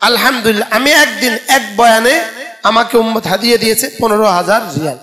আলহামদুলিল্লাহ, আমি একদিন এক বয়ানে আমাকে উম্মত হাদিয়ে দিয়েছে, পনেরো হাজার রিয়াল।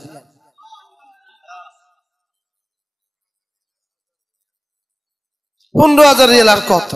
পনেরো হাজার রিয়াল আর কত?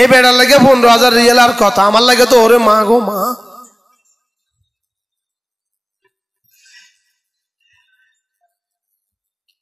এই বেড়ার লাগে পনেরো হাজার রিয়াল আর কত? আমার লাগে তো ওরে মা গো মা।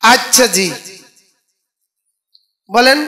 আচ্ছা জি। বলেন।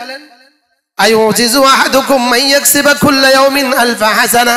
আইউজিজু আহাদুকুম মান ইয়াকসিবা কুল্লা ইয়াউমিন আলফা হাসানা।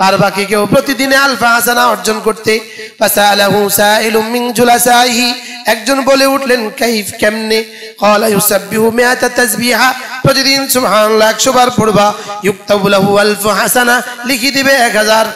পারবা কি কেউ প্রতিদিনে আলফা হাসানা অর্জন করতে ফাসালাহু সাইলুম মিন জুলাসাইহি। একজন বলে উঠলেন, কাইফ কেমনে? ক্বালা ইউসাব্বিহু মিআতা তাসবিহা। প্রতিদিন সুবহানাল্লাহ 100 বার পড়বা। ইউক্তাবু লাহু আলফু হাসানা। লিখি দিবে 1000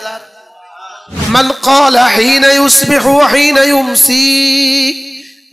মান ক্বালা হিনা ইউসবিহু ওয়া হিনা ইউমসি।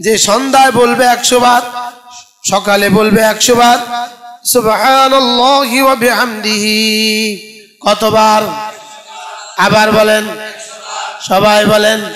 যে সন্ধ্যায় বলবে 100 বার, সকালে বলবে 100 বার কতবার? আবার বলেন। সবাই বলেন।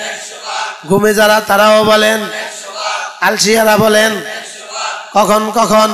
ঘুমে যারা তারাও বলেন। আলসিয়ারা বলেন। কখন কখন?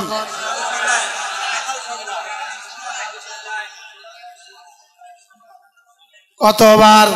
কতবার?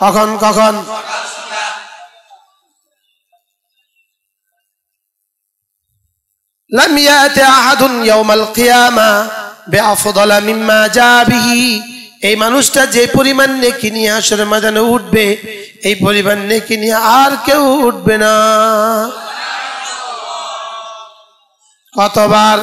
কখন কখন? لم يأت أحد يوم القيامة بأفضل مما جاء به এই মানুষটা যে পরিমাণ নেকি নিয়ে আসরে ময়দানে উঠবে এই পরিমাণ নেকি নিয়ে আর কেউ উঠবে না কতবার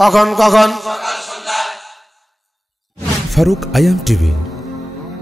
কখন কখন ফারুক আয়াম টিভি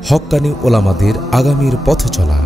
হক্কানি ওলামাদের আগামীর পথ চলা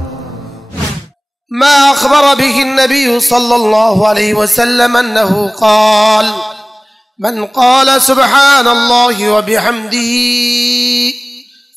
ما أخبر به النبي صلى الله عليه وسلم أنه قال من قال سبحان الله وبحمده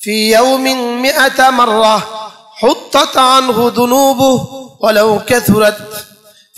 في يوم مئة مرة حطت عنه ذنوبه ولو كثرت.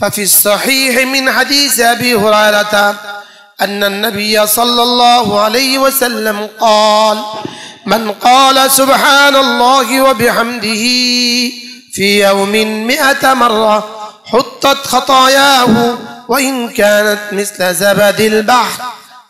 ففي الصحيح من حديث أبي هريرة أن النبي صلى الله عليه وسلم قال من قال سبحان الله وبحمده في يوم مئة مرة حطت خطاياه وإن كانت مثل زبد البحر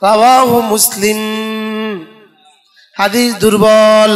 رواه مسلم হাদিস দুর্বল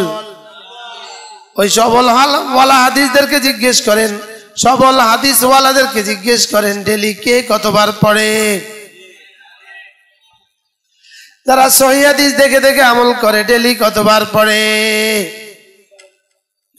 ওই সবল হাল- ওয়ালা হাদিসদেরকে জিজ্ঞেস করেন সবল হাদিস ওয়ালাদেরকে জিজ্ঞেস করেন ডেলি কে কতবার পড়ে যারা সহি হাদিস দেখে দেখে আমল করে ডেলি কতবার পড়ে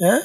হ্যাঁ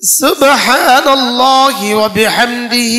سبحان الله وبحمده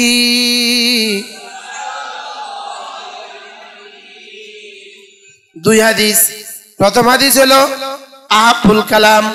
দুই হাদিস প্রথম হাদিস হলো আহাবুল কালাম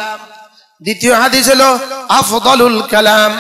দ্বিতীয় হাদিস হলো আফদলুল কালাম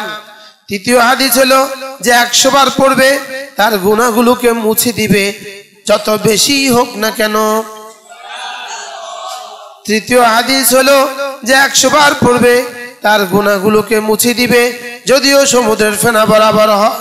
তৃতীয় হাদিস হলো যে একশো বার পড়বে তার গুণাগুলোকে মুছে দিবে যত বেশি হোক না কেন তৃতীয় হাদিস হলো যে একশো বার পড়বে তার গুণাগুলোকে মুছে দিবে, যদিও সমুদ্রের ফেনা বরাবর হয়।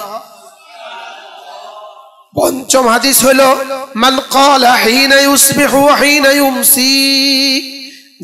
পঞ্চম হাদিস হলো, মান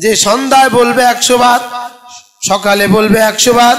যে সন্ধ্যায় বলবে 100 বার, সকালে বলবে 100 বার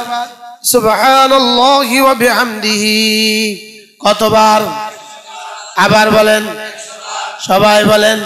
কতবার? আবার বলেন, সবাই বলেন,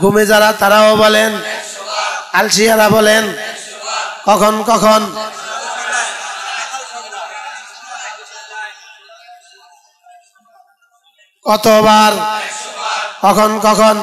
ঘুমে যারা তারাও বলেন, আলসিয়ারা বলেন কখন কখন কতবার কখন কখন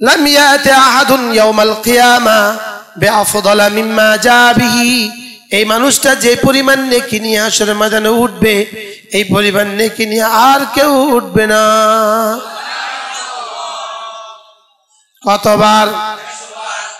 لم يأت أحد يوم القيامة بأفضل مما جاء به এই মানুষটা যে পরিমাণ নেকি নিয়ে আসরে ময়দানে উঠবে এই পরিমাণ নেকি নিয়ে আর কেউ উঠবে না কতবার?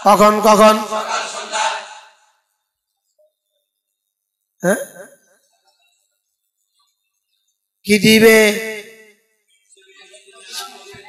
কখন কখন? হ্যাঁ? কি দিবে?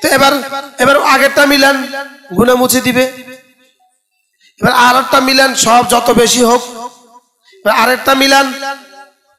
তো এবার এবার আগেরটা মিলান, গুনে মুছে দিবে। এবার আর একটা মিলান, সব যত বেশি হোক। এবার আরেকটা মিলান,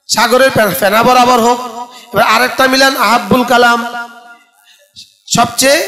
সাগরের ফেনা বরাবর হোক। এবার আরেকটা মিলান আহাবুল কালাম। সবচেয়ে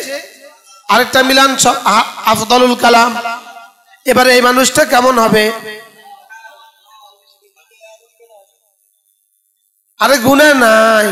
আরেকটা মিলান আফদলুল কালাম। এবারে এই মানুষটা কেমন হবে? আরে গুণা নাই।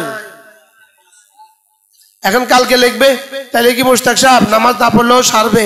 এখন কালকে লিখবে তাহলে কি মুস্তাক সাহেব নামাজ না পড়লেও সারবে?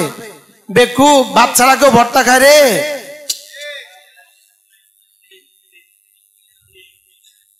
বেকু ভাত ছাড়া কেউ ভর্তা খায় রে।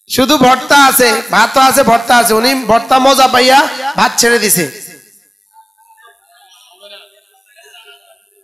শুধু ভর্তা আছে, ভাতও আছে, ভর্তা আছে। উনি ভর্তা মজা পাইয়া ভাত ছেড়ে দিছে।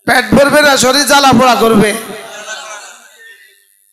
পেট ভরবে না, শরীর জ্বালা পোড়া করবে।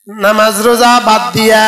নামাজ রোজা বাদ দিয়া।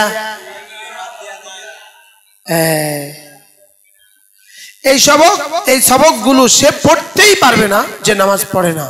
এই সবক এই সবকগুলো সে পড়তেই পারবে না, যে নামাজ পড়ে না।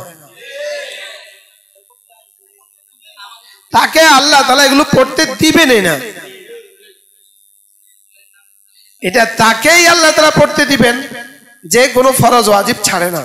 তাকে আল্লাহ তালা এগুলো পড়তে দিবেনই না। এটা তাকেই আল্লাহ তালা পড়তে দিবেন, যে কোনো ফরজ ওয়াজিব ছাড়ে না।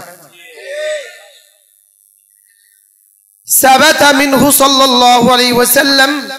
ثبت منه صلى الله عليه وسلم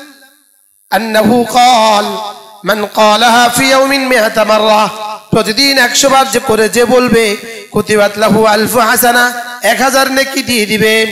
أنه قال من قالها في يوم مئة مرة প্রতিদিন একশো বার যে করে যে বলবে কুতিবাত লাহু আলফু হাসানা এক হাজার নেকি দিয়ে দিবেন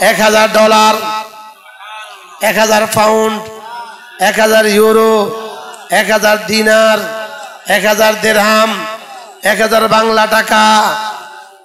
এক হাজার ডলার এক হাজার পাউন্ড এক হাজার ইউরো এক হাজার দিনার এক হাজার দেড়হাম এক হাজার বাংলা টাকা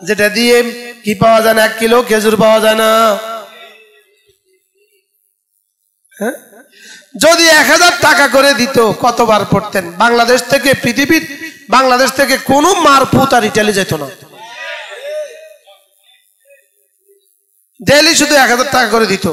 যেটা দিয়ে কি পাওয়া যায় না? এক কিলো খেজুর পাওয়া যায় না। হ্যাঁ? যদি এক হাজার টাকা করে দিত, কতবার পড়তেন? বাংলাদেশ থেকে পৃথিবীর, বাংলাদেশ থেকে কোনো মারপুত আর ইটালি যেত না। ডেলি শুধু এক হাজার টাকা করে দিত।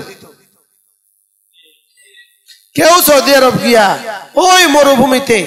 কেউ সৌদি আরব গিয়া ওই মরুভূমিতে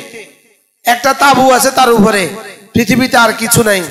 একটা তাবু আছে তার উপরে। পৃথিবীতে আর কিছু নাই।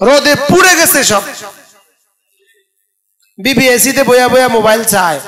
রোদে পুড়ে গেছে সব। বিবিএসি তে বয়া বয়া মোবাইল চায়।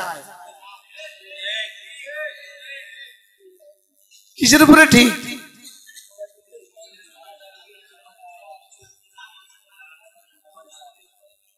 কিসের উপরে ঠিক?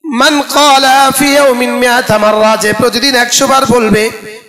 মান ক্বালা ফি ইয়াউমিন মিআতা মাররা, যে প্রতিদিন 100 বার বলবে,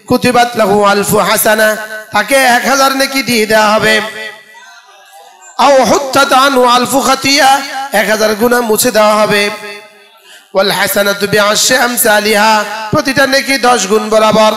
কুতিবাত লাহু আলফু হাসানা, তাকে 1000 নেকি দিয়ে দেওয়া হবে। আও হুত্তাত আনহু আলফু খাতিয়া 1000 গুনাহ মুছে দেওয়া হবে ওয়াল হাসানাতু বিআশরি আমসালিহা প্রতিটা নেকি 10 গুণ বরাবর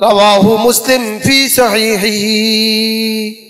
রাওয়াহু মুসলিম ফি সহিহিহি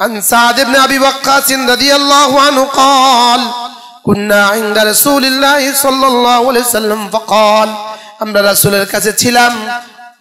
عن سعد بن ابي وقاص رضي الله عنه قال كنا عند رسول الله صلى الله عليه وسلم فقال আমরা রাসূলের কাছে ছিলাম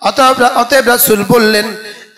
অতএব অতএব রাসূল বললেন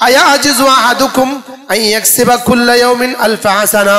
আয়া আজিজু আহাদুকুম আই ইয়াকসিবা কুল্লা ইয়াউমিন আলফ হাসানা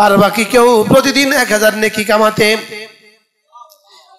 পারবা বাকি কেউ প্রতিদিন 1000 নেকি কামাতে।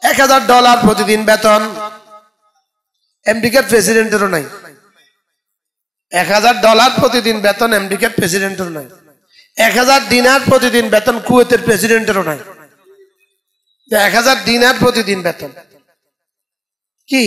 1000 ডলার প্রতিদিন বেতন। আমেরিকার প্রেসিডেন্টেরও নাই। এক হাজার ডলার প্রতিদিন বেতন আমেরিকার প্রেসিডেন্টের নাই। এক হাজার দিনার প্রতিদিন বেতন কুয়েতের প্রেসিডেন্টেরও নাই। এক হাজার দিনার প্রতিদিন বেতন। কি?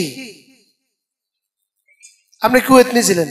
আপনি কুয়েত নিয়েছিলেন।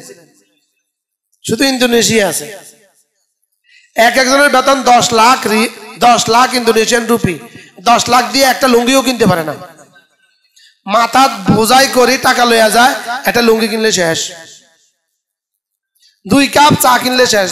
শুধু ইন্দোনেশিয়া আছে। এক একজনের বেতন দশ লাখ দশ লাখ ইন্দোনেশিয়ান রুপি। দশ লাখ দিয়ে একটা লুঙ্গিও কিনতে পারে না। মাথা বোঝাই করে টাকা লইয়া যায়, একটা লুঙ্গি কিনলে শেষ। দুই কাপ চা কিনলে শেষ।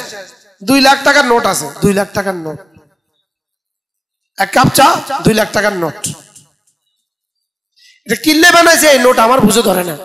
দুই লাখ টাকার নোট আছে, দুই লাখ টাকার নোট। এক কাপ চা, দুই লাখ টাকার নোট। এটা কিনলে বানাইছে, এই নোট আমার বুঝে ধরে না।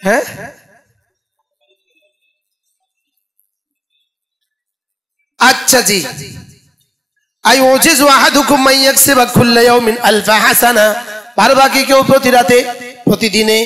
হ্যাঁ? আচ্ছা জি। আই ওজিজ আহাদুকুম মান ইয়াকসিবা কুল্লা ইয়াউমিন আলফা হাসানা। পারবা কেউ প্রতি রাতে, প্রতিদিনে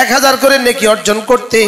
এক হাজার করে নেকি অর্জন করতে।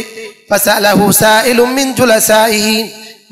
ফাসালাহু সাইলুম মিন জুলাসাইহি।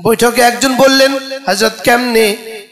বৈঠকে একজন বললেন, হযরত কেমনে?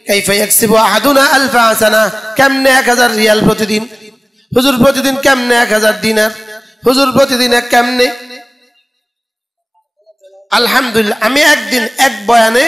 কাইফা ইয়াকসিবু আহাদুনা আলফা হাসানা? কেমনে এক হাজার রিয়াল প্রতিদিন? হুজুর, প্রতিদিন কেমনে এক হাজার দিনার? হুজুর, প্রতিদিন এক কেমনে? আলহামদুলিল্লাহ, আমি একদিন এক বয়ানে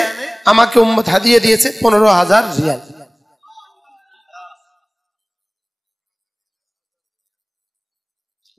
আমাকে উম্মত হাদিয়ে দিয়েছে পনেরো হাজার রিয়াল।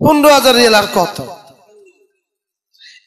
পনেরো হাজার রিয়াল আর কত?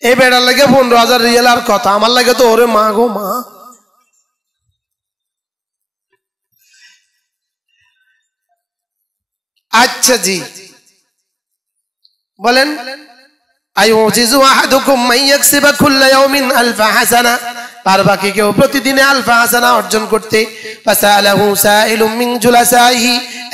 এই বেড়ার লাগে পনেরো হাজার রিয়াল আর কত? আমার লাগে তো ওরে মা গো মা। আচ্ছা জি। বলেন আইউজিজু আহাদুকুম মান ইয়াকসিবা কুল্লা ইয়াউমিন আলফা হাসানা। আর বাকি কেউ প্রতিদিনে আলফা হাসানা অর্জন করতে।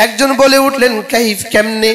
একজন বলে উঠলেন, কাইফ কেমনে?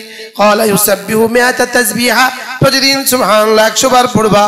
প্রতিদিন সুবহানাল্লাহ 100 বার পড়বা।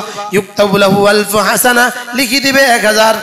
হাসানা দিবে 1000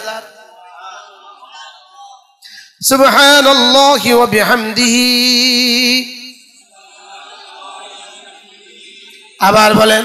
সুবহানাল্লাহি ওয়া বিহামদিহি। আবার বলেন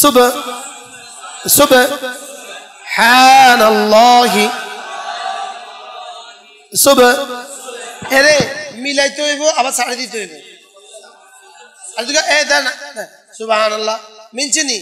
সুব সুব হানাল্লাহি সুব এরে মিলাইতে হইব আবার ছাড়ে দিতে হইব আর তুই নি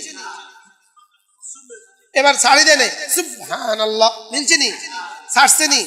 এবার ছাড়ি দেনে সুবহানাল্লাহ মিনছে নি ছাড়ছে নি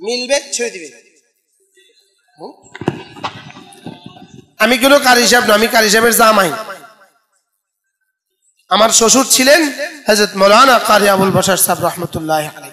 মিলবে ছেড়ে দিবে? আমি কোনো কারি সাহেব না আমি কারি সাহেবের জামাই আমার শ্বশুর ছিলেন হজরত মৌলানা কারি আবুল বসার সাহেব রহমতুল্লাহ আলাই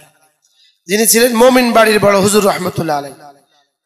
যিনি ছিলেন মোমিন বাড়ির বড় হুজুর রহমতুল্লাহ আলাই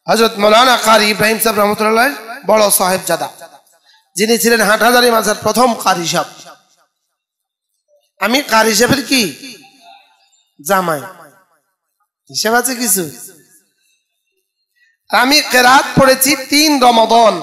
হজরত মৌলানা কারি ইব্রাহিম সাহেব রহমতুল্লাহ বড় সাহেব জাদা যিনি ছিলেন হাটহাজারি মাঝার প্রথম কারি সাহেব। আমি কারি সাহেবের কি? জামাই। হিসেব আছে কিছু? আমি কেরাত পড়েছি তিন রমদন।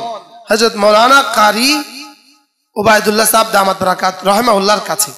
হজরত মৌলানা কারি ওবায়দুল্লাহ সাহেব দামাত বরাকাত রহমাউল্লাহর কাছে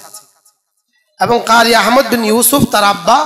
এবং কারি আহমদ বিন ইউসুফ তার আব্বা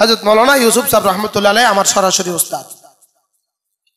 হজরত মৌলানা ইউসুফ সাহেব রহমতুল্লাহ আলাই আমার সরাসরি উস্তাদ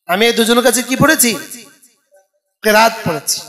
আমি এই দুজনের কাছে কি পড়েছি কেরাত পড়েছি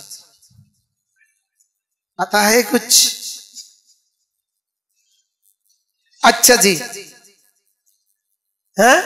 आता है कुछ अच्छा जी हैं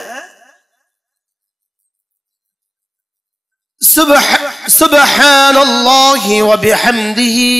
সুবহানাল্লাহি ওয়া বিহামদিহি।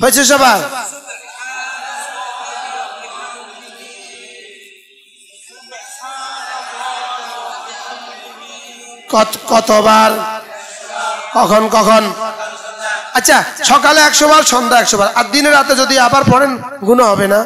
হয়েছে কত, কতবার? কখন কখন? আচ্ছা সকালে একশো বার সন্ধ্যা একশো বার আর দিনে রাতে যদি আবার পড়েন গুণ হবে না।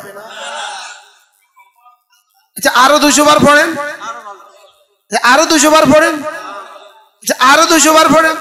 আচ্ছা আরও দুশো বার পড়েন? আরও দুশো বার পড়েন। আচ্ছা, আরও দুশো বার পড়েন।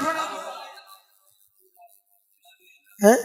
হ্যাঁ?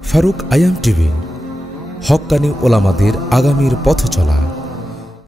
ফারুক আয়াম টিভি হকানি ওলামাদের আগামীর পথ চলা